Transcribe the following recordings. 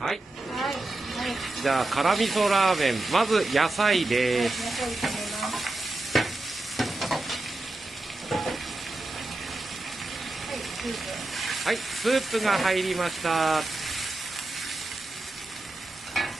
はい。じゃあ辛味噌ラーメンまず野菜で野す。はい、スープ。はいスープが入りましたはい、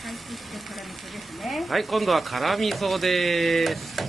そして辛味噌ですね。はい今度は辛味噌です。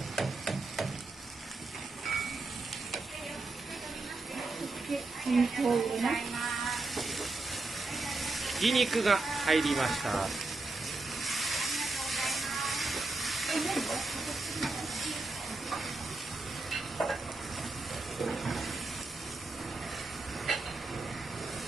ひき肉が入りました。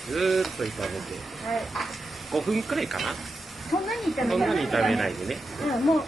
ずーっと炒めて。はい。5分くらいかな？そんなに炒めない。でね。うん、もう、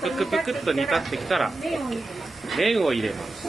ぷくぷくっと煮立ってきたら麺を入れます。麺を入れます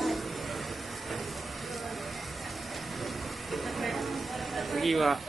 次は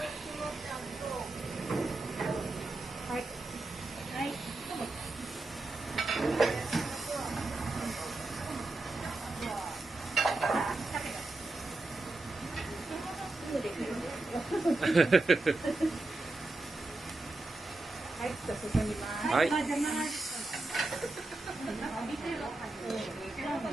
はい。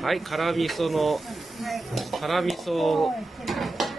はい辛味噌のはい。辛味噌を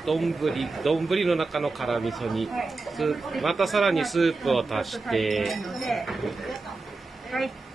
丼丼の中の辛味噌にまたさらにスープを足してはい。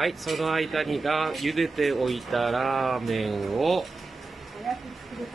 はいその間にラ茹でておいたラーメンを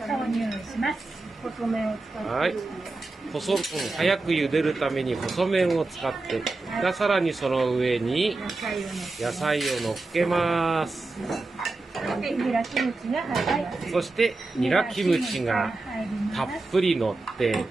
投入します。細麺を使って。はい細うん早く茹でるために細麺を使ってがさらにその上に野菜をね。野菜を乗っけます。そしてニラキムチがたっぷり乗って。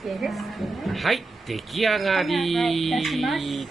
はい出来上がり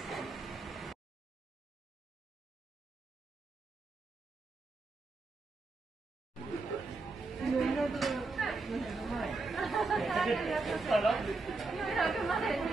うん、うまい。いや、ちょっとさ、ラッキー。いやいや、ちょっと待って。